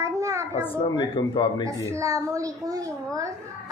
आज मैं आप वालेकुम तो आपने की अस्सलाम वालेकुम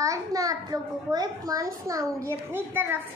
आज मैं आप लोगों को एक पान सुनाऊँगी अपनी तरफ़।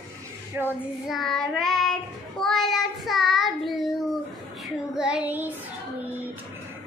Roses are red, violets are blue, sugar is sweet,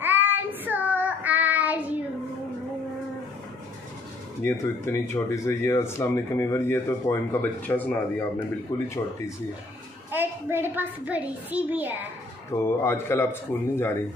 and so are you. ये तो इतनी छोटी सी ये अस्सलाम वालेकुम इवर ये तो पोइम का बच्चा सुना दिया आपने बिल्कुल ही छोटी सी। एक मेरे पास बड़ी सी भी है। तो आजकल आप स्कूल नहीं जा रही?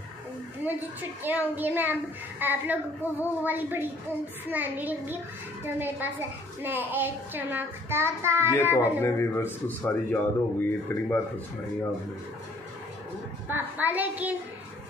मुझे छुट्टियाँ होंगी। मैं अब आप लोगों को वो वाली बड़ी सुनाने लगी जो मेरे पास है। मैं एक चमकता तारा ये तो आपने। व्यूवर्स को सारी याद हो गई इतनी बात तो सुनाई आपने। पापा लेकिन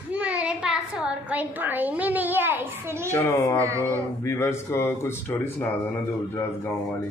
मेरे पास और कोई भाई में नहीं है इसलिए चलो आप व्यूवर्स को कुछ स्टोरी सुना दो ना दूर दराज गाँव वाली।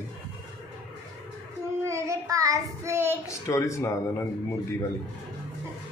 मेरे पास एक स्टोरी सुना दो ना मुर्गी वाली।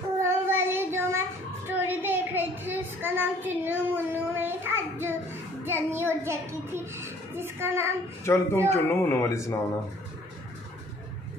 वो वाली जो मैं स्टोरी देख रही थी उसका नाम चुन्नू मुन्नू नहीं था जो जनी और जैकी थी जिसका नाम चलो तुम जो- चुनो मुनो वाली सुनाओ ना।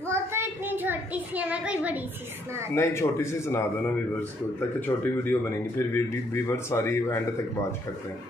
वो तो इतनी छोटी सी है मैं कोई बड़ी सी सुना नहीं छोटी सी सुना दो ना व्यूवर्स को ताकि छोटी वीडियो बनेगी फिर व्यूवर्स सारी एंड तक बात करते हैं।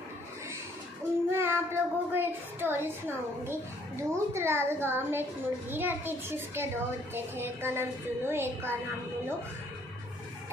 मैं आप लोगों को एक स्टोरी सुनाऊँगी। दूर दराज गाँव में एक मुर्गी रहती थी उसके दो बच्चे थे एक का नाम चुनू एक का नाम मुन्नू।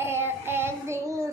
ए- एक दिन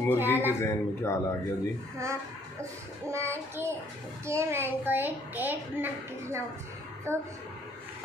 मुर्गी के जहन में ख्याल आ गया जी? हाँ मैं कि कि मैं एक केक बना के खिलाऊं। तो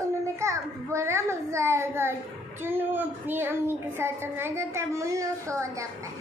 उन्होंने कहा, बड़ा मज़ा आएगा। चुनू अपनी अम्मी के साथ चला जाता है मुन्नू सो जाता है।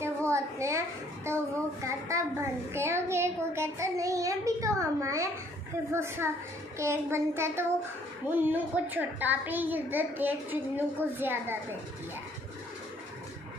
जब वो आते हैं तो वो कहता, बनते हो केक? वो कहता, नहीं है अभी तो हम आए फिर वो सा केक बनता है तो वो मुन्नू को छोटा पे इज़्ज़त दे, चुन्नू को ज़्यादा देती है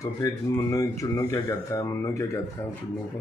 तो फिर मुन्नू चुन्नू क्या कहता है? मुन्नू क्या कहता है चुन्नू को?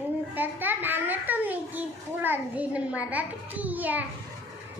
मैंने तो मिकी पूरा दिन मदद की है।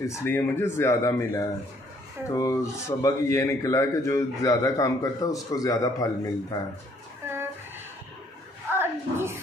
इसलिए मुझे ज़्यादा मिला है। तो सबक ये निकला कि जो ज़्यादा काम करता है उसको ज़्यादा फल मिलता है। हाँ, और जिस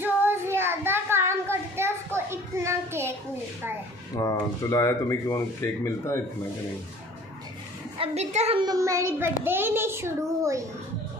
जो ज़्यादा काम करते हैं उसको इतना केक मिलता है। हाँ तो लाया तुम्हें क्यों केक मिलता है इतना कि नहीं अभी तो हम मेरी बर्थडे ही नहीं शुरू हुई।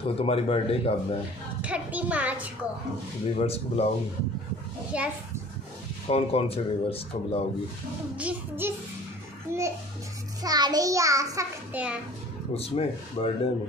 तो तुम्हारी बर्थडे कब है? थर्टी मार्च को। व्यूवर्स को बुलाओगी? यस कौन कौन से व्यूवर्स को बुलाओगी? जिस जिस सारे ही आ सकते हैं। उसमें? बर्थडे में?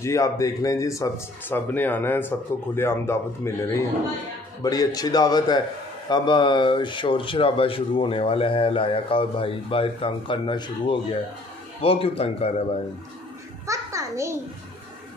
जी आप देख लें जी सब सबने आना है सबको खुले आम दावत मिल रही है। बड़ी अच्छी दावत है। अब शोर शराबा शुरू होने वाला है लाया का भाई भाई तंग करना शुरू हो गया है। वो क्यों तंग कर रहा है भाई? पता नहीं।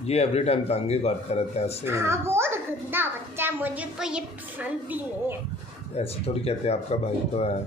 ये एवरी टाइम तंग ही करता रहता है ऐसे हाँ बहुत गंदा बच्चा है मुझे तो ये पसंद ही नहीं है ऐसे थोड़ी कहते हैं आपका भाई तो है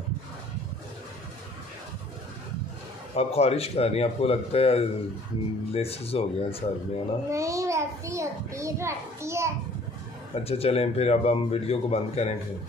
आप ख्वारिश कर रही हैं आपको लगता है लेसिस हो गया सर में है ना नहीं वैसी होती रहती है अच्छा चलें फिर अब हम वीडियो को बंद करें फिर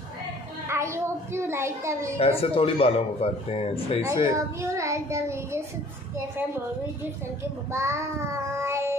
I hope you like the video ऐसे थोड़ी बालों को करते हैं सही से hope you like the video. Subscribe for more videos. Thank you. Bye.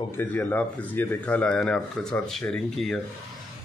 Okay जी, अल्लाह हाफिज़। ये देखा, अलाया ने आपके साथ शेयरिंग की है।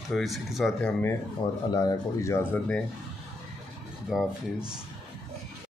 तो इसी के साथ हमें और अलाया को इजाज़त दें। खुदा हाफिज़।